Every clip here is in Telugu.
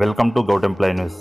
Welcome to govt employee news.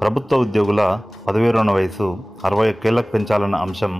ప్రభుత్వ ఉద్యోగుల పదవీ వయసు అరవై ఒక్కేళ్ళకు పెంచాలన్న అంశం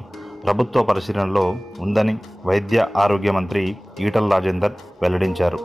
ప్రభుత్వ పరిశీలనలో ఉందని వైద్య ఆరోగ్య మంత్రి ఈటల రాజేందర్ వెల్లడించారు.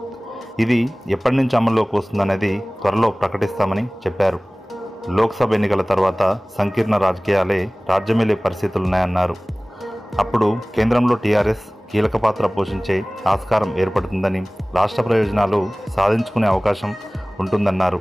ఇది ఎప్పటి నుంచి అమల్లోకి వస్తుందనేది త్వరలో ప్రకటిస్తామని చెప్పారు. లోక్సభ ఎన్నికల తర్వాత సంకీర్ణ రాజకీయాలే రాజ్యమేలే పరిస్థితులున్నాయన్నారు. అప్పుడు కేంద్రంలో టీఆర్ఎస్ కీలక పాత్ర పోషించే ఆస్కారం ఏర్పడుతుందని రాష్ట్ర ప్రయోజనాలు సాధించుకునే అవకాశం ఉంటుందన్నారు.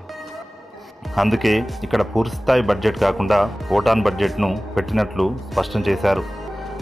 అందుకే ఇక్కడ పూర్తిస్థాయి బడ్జెట్ కాకుండా ఓటాన్ బడ్జెట్ను పెట్టినట్లు స్పష్టం చేశారు.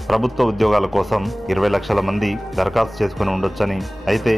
ప్రభుత్వ ఉద్యోగాల కోసం ఇరవై లక్షల మంది దరఖాస్తు చేసుకుని ఉండొచ్చని అయితే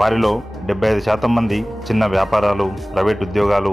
వారిలో డెబ్బై ఐదు శాతం మంది చిన్న వ్యాపారాలు ప్రైవేట్ ఉద్యోగాలు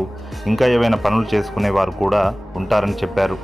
ఇంకా ఏవైనా పనులు చేసుకునే వారు కూడా ఉంటారని చెప్పారు.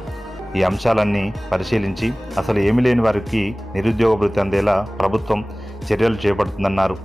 ఈ అంశాలన్నీ పరిశీలించి అసలు ఏమీ లేని వారికి నిరుద్యోగ భృతి అందేలా ప్రభుత్వం చర్యలు చేపడుతుందన్నారు.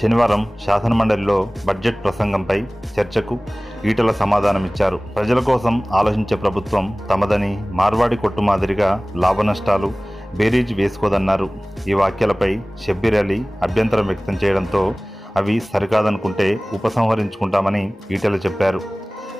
శనివారం శాసనమండలిలో బడ్జెట్ ప్రసంగంపై చర్చకు ఈటల సమాధానమిచ్చారు. ప్రజల కోసం ఆలోచించే ప్రభుత్వం తమదని మార్వాడి కొట్టు మాదిరిగా లాభనష్టాలు బేరీజ్ వేసుకోదన్నారు. ఈ వ్యాఖ్యలపై షబ్బీర్ అలీ అభ్యంతరం వ్యక్తం చేయడంతో అవి సరికాదనుకుంటే ఉపసంహరించుకుంటామని ఈటల చెప్పారు.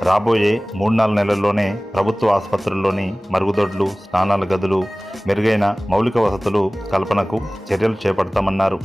రాబోయే మూడు నాలుగు నెలల్లోనే ప్రభుత్వ ఆసుపత్రుల్లోని మరుగుదొడ్లు స్నానాల గదులు మెరుగైన మౌలిక వసతులు కల్పనకు చర్యలు చేపడతామన్నారు.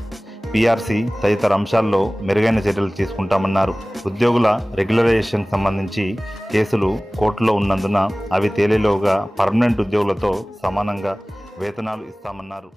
పీఆర్సీ తదితర అంశాల్లో మెరుగైన చర్యలు తీసుకుంటామన్నారు. ఉద్యోగుల రెగ్యులరైజేషన్ సంబంధించి కేసులు కోర్టులో ఉన్నందున అవి తేలిలోగా పర్మనెంట్ ఉద్యోగులతో సమానంగా వేతనాలు ఇస్తామన్నారు.